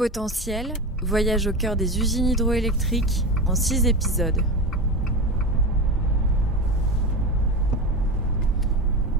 Potentiel, voyage au cœur des usines hydroélectriques en 6 épisodes.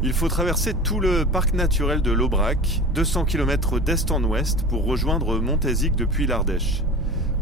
Il faut traverser tout le parc naturel de l'Aubrac, 200 km d'est en ouest, pour rejoindre Montézic depuis l'Ardèche.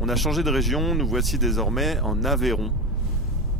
On a changé de région, nous voici désormais en Aveyron.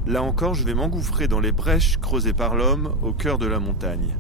Là encore, je vais m'engouffrer dans les brèches creusées par l'homme au cœur de la montagne.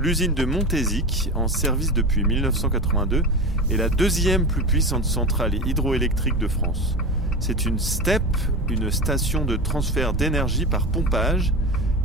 L'usine de Montézic, en service depuis 1982, est la deuxième plus puissante centrale hydroélectrique de France. C'est une STEP, une station de transfert d'énergie par pompage,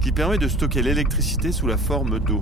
qui permet de stocker l'électricité sous la forme d'eau.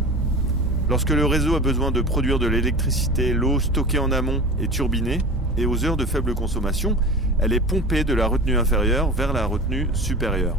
Lorsque le réseau a besoin de produire de l'électricité, l'eau stockée en amont est turbinée et aux heures de faible consommation, elle est pompée de la retenue inférieure vers la retenue supérieure.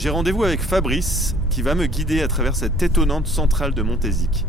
J'ai rendez-vous avec Fabrice qui va me guider à travers cette étonnante centrale de Montézic,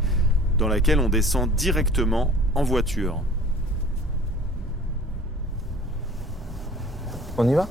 dans laquelle on descend directement en voiture. On y va?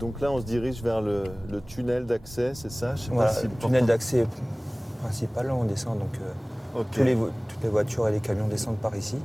Donc là, on se dirige vers le, tunnel d'accès, c'est ça? Le tunnel d'accès principal, on descend. Donc, euh, toutes les voitures et les camions descendent par ici.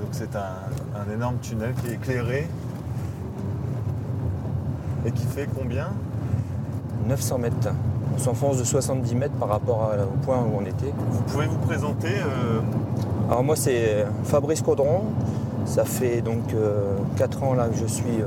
Donc c'est un, énorme tunnel qui est éclairé. Et qui fait combien? 900 mètres. On s'enfonce de 70 mètres par rapport au point où on était. Vous pouvez vous présenter euh, Alors moi c'est Fabrice Caudron. Ça fait donc 4 euh, ans là que je suis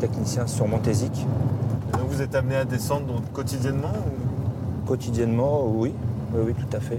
technicien sur Montésic. donc vous êtes amené à descendre quotidiennement Quotidiennement, oui. oui. Oui, tout à fait.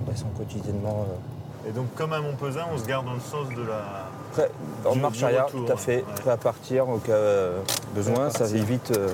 On descend quotidiennement. Euh. Et donc comme à Montpezin, on se garde dans le sens de la... Prêt, en marche arrière, tout à fait. Prêt à partir au cas euh, besoin. Ça évite euh,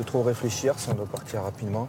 de trop réfléchir si on doit partir rapidement.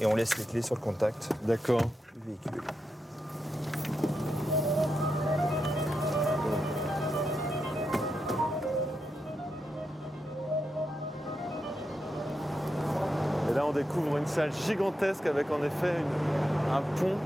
Et on laisse les clés sur le contact. D'accord. découvre une salle gigantesque avec en effet un pont,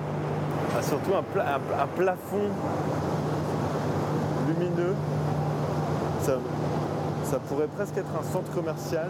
ah, surtout un, plafond lumineux. Ça, pourrait presque être un centre commercial.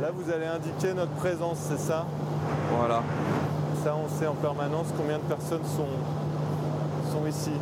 Là, vous allez indiquer notre présence, c'est ça? Voilà. Ça, on sait en permanence combien de personnes sont, sont ici.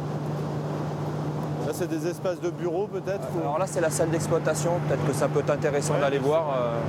Là, c'est des espaces de bureaux peut-être Alors là, c'est la salle d'exploitation. Peut-être que ça peut être intéressant d'aller voir. Euh,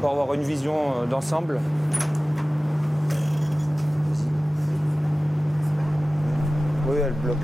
pour avoir une vision euh, d'ensemble. Oui, elle bloque.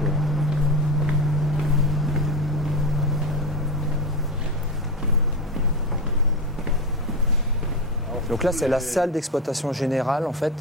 Donc là, c'est la salle d'exploitation générale, en fait.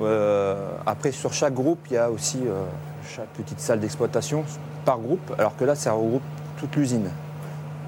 Euh, après, sur chaque groupe, il y a aussi euh, chaque petite salle d'exploitation par groupe, alors que là, ça regroupe toute l'usine.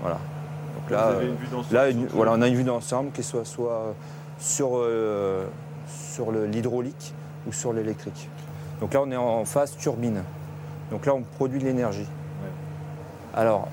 Voilà là, voilà, on a une vue d'ensemble, qui soit, soit sur, euh, sur l'hydraulique ou sur l'électrique. Donc là, on est en phase turbine. Donc là, on produit de l'énergie. Alors,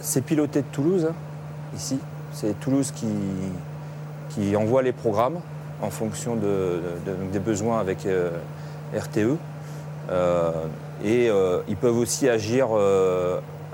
c'est piloté de Toulouse, hein, ici. C'est Toulouse qui, qui envoie les programmes en fonction de, des besoins avec euh, RTE. Euh, et ils peuvent aussi agir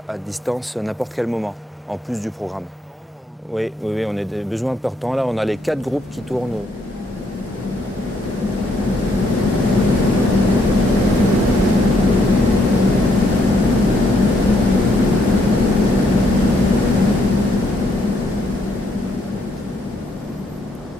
à distance n'importe quel moment en plus du programme. Oui, oui, on a des besoins importants. Là, on a les quatre groupes qui tournent.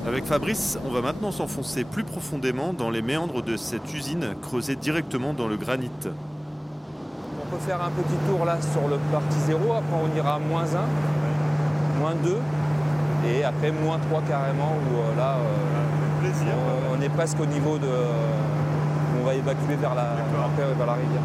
Avec Fabrice, on va maintenant s'enfoncer plus profondément dans les méandres de cette usine creusée directement dans le granit on peut faire un petit tour là sur le parti 0, après on ira à moins 1, moins 2, et après moins 3 carrément, où euh, là euh, on, est presque au niveau de. on va évacuer vers la, vers la rivière.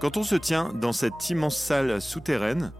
Quand on se tient dans cette immense salle souterraine,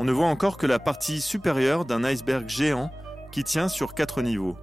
on ne voit encore que la partie supérieure d'un iceberg géant qui tient sur quatre niveaux.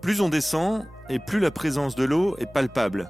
Plus on descend, et plus la présence de l'eau est palpable.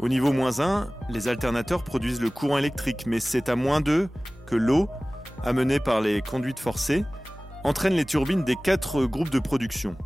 Au niveau moins 1, les alternateurs produisent le courant électrique, mais c'est à moins 2 que l'eau, amenée par les conduites forcées, entraîne les turbines des quatre groupes de production.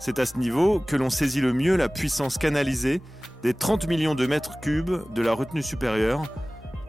C'est à ce niveau que l'on saisit le mieux la puissance canalisée des 30 millions de mètres cubes de la retenue supérieure,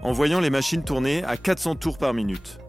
en voyant les machines tourner à 400 tours par minute.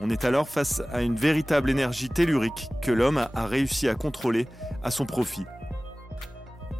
On est alors face à une véritable énergie tellurique que l'homme a réussi à contrôler à son profit.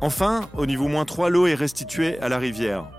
Enfin, au niveau moins 3, l'eau est restituée à la rivière.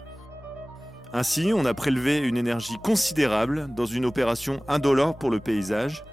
Ainsi, on a prélevé une énergie considérable dans une opération indolore pour le paysage.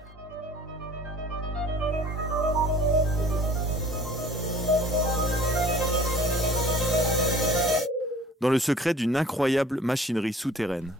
Dans le secret d'une incroyable machinerie souterraine.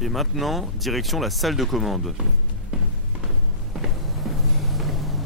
Et maintenant, direction la salle de commande.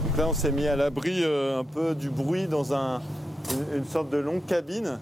Donc là, on s'est mis à l'abri euh, un peu du bruit dans un, une, une sorte de longue cabine.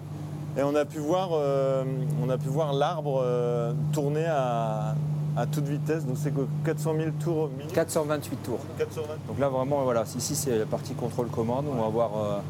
Et on a pu voir, euh, on a pu voir l'arbre euh, tourner à, à toute vitesse. Donc c'est que 400 000 tours minutes. 428 tours. 420. Donc là, vraiment, voilà, ici, c'est la partie contrôle-commande. On va avoir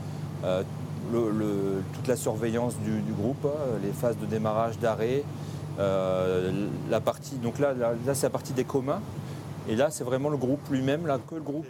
le- le- toute la surveillance du, du groupe, euh, les phases de démarrage, d'arrêt. euh, la partie, donc là, là, là, c'est la partie des communs. Et là, c'est vraiment le groupe lui-même, là, que le groupe.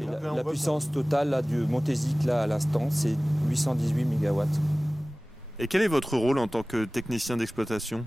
Et donc la, puissance totale là, du Montésic, là, à l'instant, c'est 818 MW. Et quel est votre rôle en tant que technicien d'exploitation?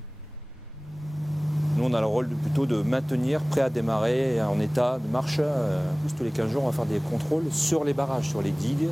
Nous, on a le rôle de- plutôt de maintenir, prêt à démarrer, en état de marche. Euh, en plus, tous les 15 jours, on va faire des contrôles sur les barrages, sur les digues.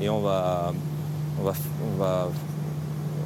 Et on va,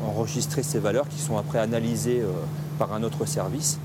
enregistrer ces valeurs qui sont après analysées euh, par un autre service.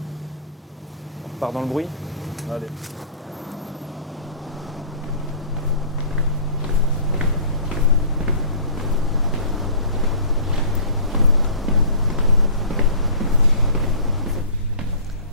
On repart dans le bruit? Allez.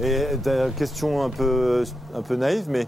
Et question un peu, un peu naïve, mais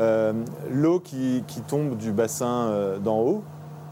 euh, l'eau qui, qui tombe du bassin euh, d'en haut,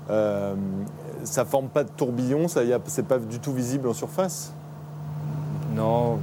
euh, ça forme pas de tourbillon, ça c'est pas du tout visible en surface? Non,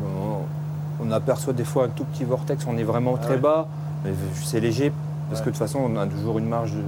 on, on aperçoit des fois un tout petit vortex, on est vraiment Ah très ouais. bas, mais c'est léger, parce Ouais. que de toute façon, on a toujours une marge de,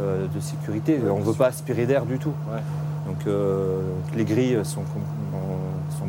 euh, de sécurité. Ouais, on ne veut sûr. pas aspirer d'air du tout. Donc euh, les grilles sont,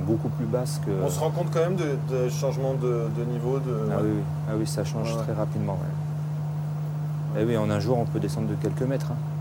beaucoup plus basses que. On se rend compte quand même de, de changement de, de niveau de. Ah oui, oui. Ah oui, ça change très rapidement. ouais. Eh oui, en un jour, on peut descendre de quelques mètres. hein.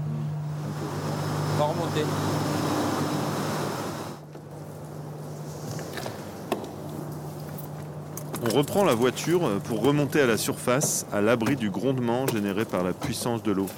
On va remonter. On reprend la voiture pour remonter à la surface, à l'abri du grondement généré par la puissance de l'eau.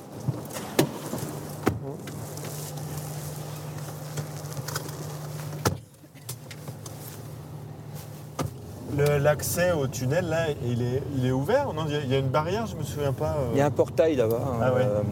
L'accès au tunnel, là, il est, il est ouvert Non, il y a- une barrière, je me souviens pas. euh. Il y a un portail là-bas. hein, Ah ouais. euh,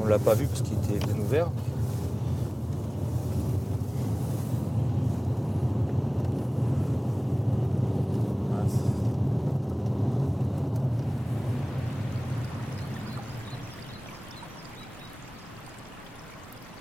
on ne l'a pas vu parce qu'il était bien ouvert.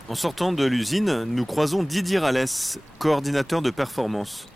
En sortant de l'usine, nous croisons Didier Ralès, coordinateur de performance.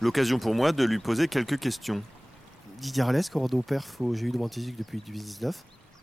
L'occasion pour moi de lui poser quelques questions. Didier Arles, cordeau perf au GU de Montésic depuis 2019.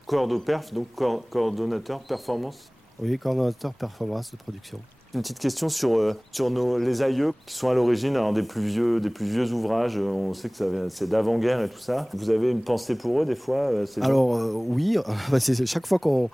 Cordo Perf, donc coordonnateur performance. Oui, coordonnateur performance de production. Une petite question sur, euh, sur nos, les aïeux qui sont à l'origine des, plus vieux, des plus vieux ouvrages. Euh, On sait que ça vient- c'est d'avant-guerre et tout ça. Vous avez une pensée pour eux des fois euh, ces gens? Alors euh, oui, bah, chaque fois qu'on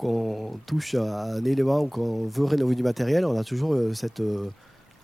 qu'on touche à un élément ou qu'on veut rénover du matériel, on a toujours euh, cette, euh,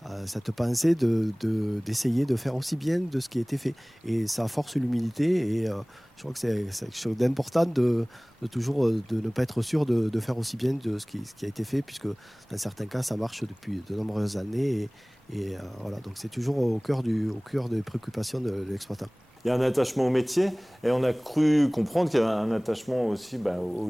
euh, cette pensée de- de- d'essayer de, faire aussi bien de ce qui a été fait. Et ça force l'humilité et je crois que c'est quelque chose d'important de, toujours de ne pas être sûr de, faire aussi bien de ce qui, a été fait, puisque dans certains cas ça marche depuis de nombreuses années. Et, voilà, donc c'est toujours au cœur, au cœur des préoccupations de l'exploitant. Il y a un attachement au métier et on a cru comprendre qu'il y avait un attachement aussi bah, au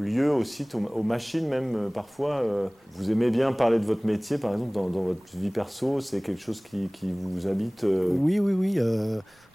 lieu, au site, aux, machines même euh, parfois. euh. Vous aimez bien parler de votre métier, par exemple, dans, votre vie perso, c'est quelque chose qui, vous habite euh, Oui, oui, oui.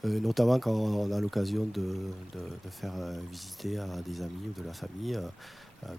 notamment quand on a l'occasion de, faire visiter à des amis ou de la famille.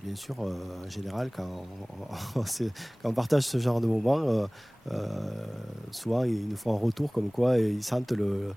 bien sûr, en général, quand on, quand on partage ce genre de moments, souvent ils nous font un retour comme quoi ils sentent le-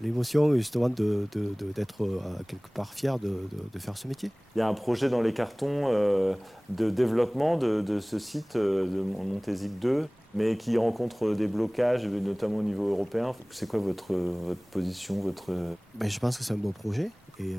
l'émotion justement de- d'être euh, quelque part fier de, de- de faire ce métier. Il y a un projet dans les cartons euh, de développement de, de ce site euh, de Montésic 2, mais qui rencontre des blocages, notamment au niveau européen. C'est quoi votre, votre position votre... Ben, je pense que c'est un beau projet et euh,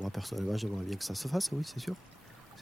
moi personnellement j'aimerais bien que ça se fasse, oui c'est sûr.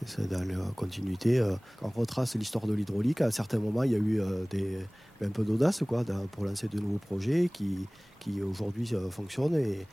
C'est dans la continuité. euh, on retrace l'histoire de l'hydraulique, à certains moments, il y a eu euh, un peu d'audace quoi, pour lancer de nouveaux projets qui, qui aujourd'hui euh, fonctionnent. Et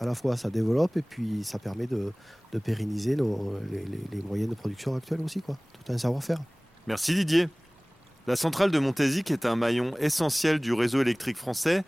à la fois, ça développe et puis ça permet de, pérenniser les, moyens de production actuels aussi. Quoi. Tout un savoir-faire. Merci Didier. La centrale de Montézic est un maillon essentiel du réseau électrique français.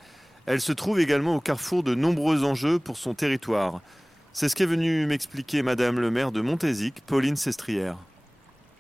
Elle se trouve également au carrefour de nombreux enjeux pour son territoire. C'est ce qu'est venue m'expliquer Madame le maire de Montézic, Pauline Sestrière.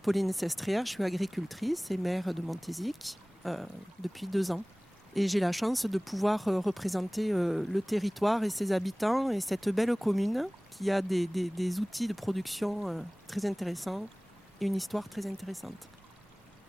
Pauline Sestrière, je suis agricultrice et maire de Montézic euh, depuis deux ans. Et j'ai la chance de pouvoir euh, représenter euh, le territoire et ses habitants et cette belle commune qui a des, des- des outils de production euh, très intéressants et une histoire très intéressante.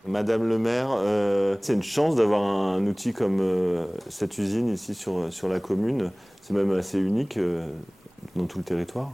Madame le maire, euh, c'est une chance d'avoir un outil comme euh, cette usine ici sur, sur la commune. C'est même assez unique euh, dans tout le territoire.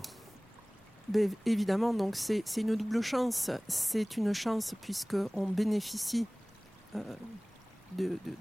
Ben, évidemment, donc c'est une double chance. C'est une chance puisqu'on bénéficie euh,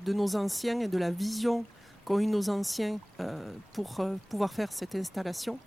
de, nos anciens et de la vision qu'ont eu nos anciens euh, pour euh, pouvoir faire cette installation.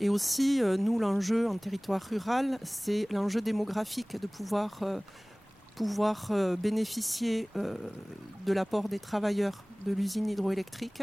Et aussi, nous, l'enjeu en territoire rural, c'est l'enjeu démographique, de pouvoir, pouvoir bénéficier de l'apport des travailleurs de l'usine hydroélectrique,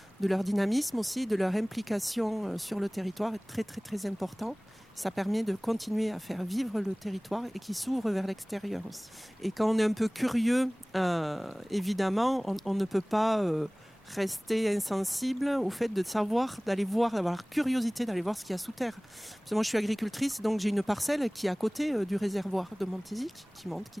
de leur dynamisme aussi, de leur implication euh, sur le territoire est très très très important. Ça permet de continuer à faire vivre le territoire et qui s'ouvre vers l'extérieur aussi. Et quand on est un peu curieux, euh, évidemment, on, ne peut pas euh, rester insensible au fait de savoir, d'aller voir, d'avoir la curiosité d'aller voir ce qu'il y a sous terre. Parce que moi, je suis agricultrice, donc j'ai une parcelle qui est à côté du réservoir de Montézic, qui monte, qui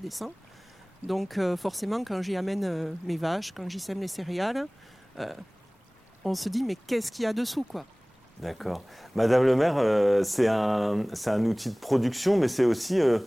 descend. Donc forcément, quand j'y amène mes vaches, quand j'y sème les céréales, on se dit mais qu'est-ce qu'il y a dessous quoi? D'accord. Madame le maire, euh, c'est un, un outil de production, mais c'est aussi, euh,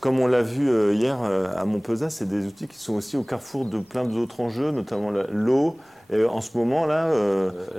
comme on l'a vu euh, hier à Montpezat, c'est des outils qui sont aussi au carrefour de plein d'autres enjeux, notamment l'eau. Et en ce moment, là,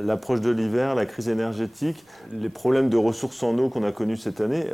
l'approche de l'hiver, la crise énergétique, les problèmes de ressources en eau qu'on a connus cette année,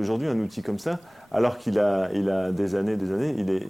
aujourd'hui, un outil comme ça, alors qu'il a, il a des années, des années, il est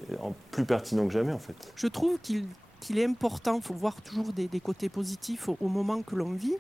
plus pertinent que jamais, en fait. Je trouve qu'il qu'il est important, il faut voir toujours des, côtés positifs au, moment que l'on vit.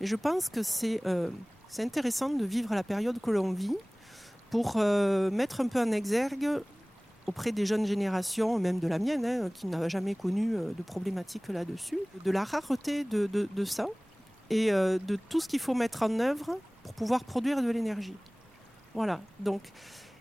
Et je pense que c'est euh, intéressant de vivre la période que l'on vit pour euh, mettre un peu en exergue auprès des jeunes générations, même de la mienne, hein, qui n'a jamais connu euh, de problématiques là-dessus, de la rareté de, de- de ça et de tout ce qu'il faut mettre en œuvre pour pouvoir produire de l'énergie. Voilà. Donc,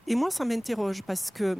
et moi, ça m'interroge parce que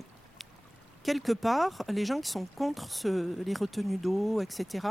quelque part, les gens qui sont contre les retenues d'eau, etc.,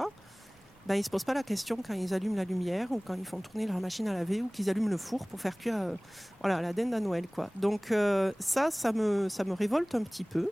ben, ils ne se posent pas la question quand ils allument la lumière ou quand ils font tourner leur machine à laver ou qu'ils allument le four pour faire cuire euh, voilà, la dinde à Noël. Quoi. Donc euh, ça, ça me, ça me révolte un petit peu.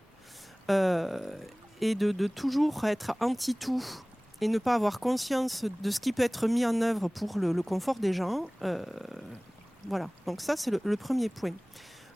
Euh, et de, toujours être anti-tout et ne pas avoir conscience de ce qui peut être mis en œuvre pour le, confort des gens. voilà, donc ça c'est le premier point.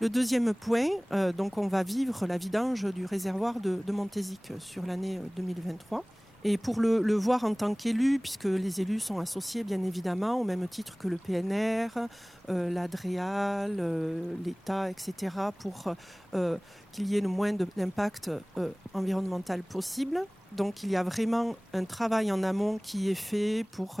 Le deuxième point, euh, on va vivre la vidange du réservoir de, Montézic sur l'année euh, 2023. Et pour le, voir en tant qu'élu, puisque les élus sont associés bien évidemment, au même titre que le PNR, euh, l'ADREAL, euh, l'État, etc., pour euh, qu'il y ait le moins d'impact euh, environnemental possible. Donc il y a vraiment un travail en amont qui est fait pour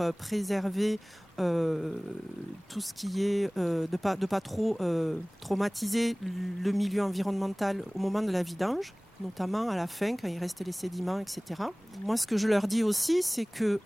euh, préserver euh, tout ce qui est euh, de pas de pas trop euh, traumatiser le milieu environnemental au moment de la vidange, notamment à la fin quand il reste les sédiments, etc. Moi, ce que je leur dis aussi, c'est que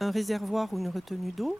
un réservoir ou une retenue d'eau,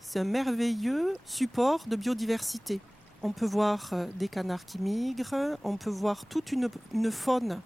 c'est un merveilleux support de biodiversité. On peut voir euh, des canards qui migrent, on peut voir toute une, une faune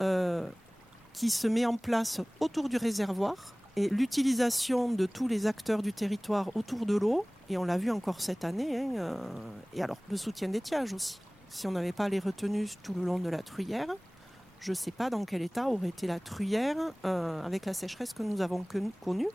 euh, qui se met en place autour du réservoir et l'utilisation de tous les acteurs du territoire autour de l'eau, et on l'a vu encore cette année, hein, euh, et alors le soutien d'étiage aussi. Si on n'avait pas les retenues tout le long de la truyère, je ne sais pas dans quel état aurait été la truyère euh, avec la sécheresse que nous avons connu- connue.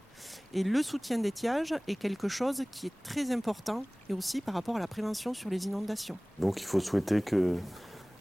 Et le soutien d'étiage est quelque chose qui est très important, et aussi par rapport à la prévention sur les inondations. Donc il faut souhaiter que,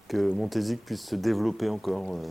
que Montézic puisse se développer encore. euh,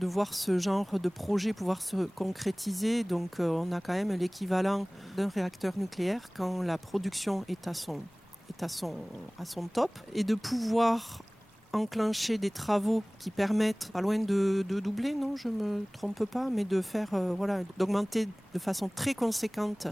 de voir ce genre de projet pouvoir se concrétiser. Donc euh, on a quand même l'équivalent d'un réacteur nucléaire quand la production est à son, top. Et de pouvoir enclencher des travaux qui permettent, pas loin de, de doubler, non, je me trompe pas, mais de faire, euh, voilà, d'augmenter de façon très conséquente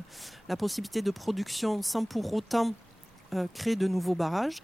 la possibilité de production sans pour autant euh, créer de nouveaux barrages.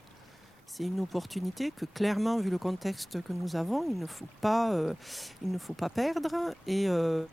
C'est une opportunité que clairement, vu le contexte que nous avons, il ne faut pas, euh, il ne faut pas perdre. Et euh,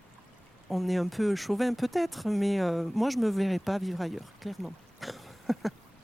on est un peu chauvin peut-être, mais euh, moi je ne me verrais pas vivre ailleurs, clairement.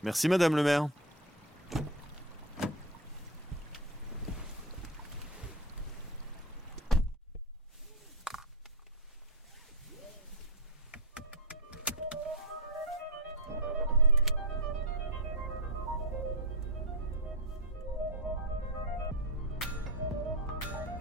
Merci Madame le maire.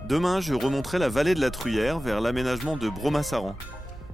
Demain, je remonterai la vallée de la Truyère vers l'aménagement de Bromassaran.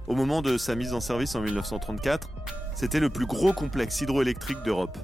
Au moment de sa mise en service en 1934, c'était le plus gros complexe hydroélectrique d'Europe.